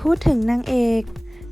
พูดถึงนางเอก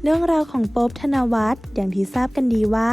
เรื่องราวของโป๊บธนวัฒน์อย่างที่ทราบกันดีว่า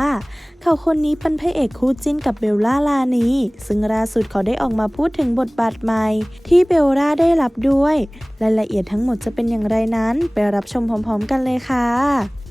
เขาคนนี้เป็นพระเอกคู่จิ้นกับเบลล่าลานีซึ่งล่าสุดเขาได้ออกมาพูดถึงบทบาทใหม่ ที่เบลล่าได้รับด้วย รายละเอียดทั้งหมดจะเป็นอย่างไรนั้น ไปรับชมพร้อม ๆ กันเลยค่ะ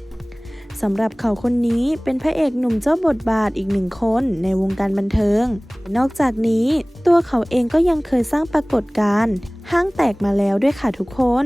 สำหรับเขาคนนี้เป็นพระเอกหนุ่มเจ้าบทบาทอีกหนึ่งคนในวงการบันเทิง นอกจากนี้ตัวเขาเองก็ยังเคยสร้างปรากฏการณ์ห้างแตกมาแล้วด้วยค่ะทุกคน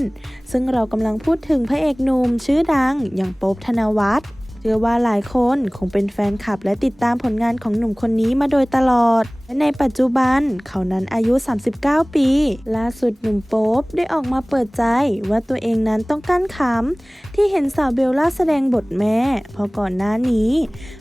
ซึ่งเรากำลังพูดถึงพระเอกหนุ่มชื่อดังอย่างโป๊บธนวัฒน์ ชื่อว่าหลายคนคงเป็นแฟนคลับและติดตามผลงานของหนุ่มคนนี้มาโดยตลอด และในปัจจุบันเขานั้นอายุ 39 ปี ล่าสุดหนุ่มโป๊บได้ออกมาเปิดใจว่าตัวเองนั้นต้องกั้นขำที่เห็นสาวเบลล่าแสดงบทแม่ เพราะก่อนหน้านี้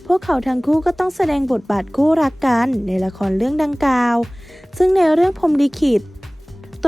พวกเขาทั้งคู่ก็ต้องแสดงบทบาทคู่รักกันในละครเรื่องดังกล่าว ซึ่งในเรื่องพรมลิขิต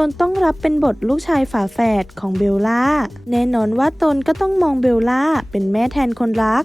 ตนต้องรับเป็นบทลูกชายฝาแฝดของเบลล่า แน่นอนว่าตนก็ต้องมองเบลล่าเป็นแม่แทนคนรัก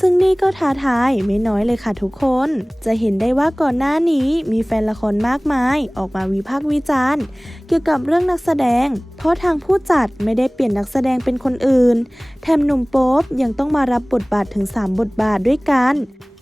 ซึ่งนี่ก็ท้าทายไม่น้อยเลยค่ะทุกคน จะเห็นได้ว่าก่อนหน้านี้มีแฟนละครมากมาย ออกมาวิพากษ์วิจารณ์ เกี่ยวกับเรื่องนักแสดง เพราะทางผู้จัดไม่ได้เปลี่ยนนักแสดงเป็นคนอื่น แถมหนุ่มโป๊บยังต้องมารับบทบาทถึง 3 บทบาทด้วยกัน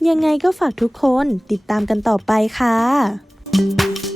ยังไงก็ฝากทุกคนติดตามกันต่อไปค่ะ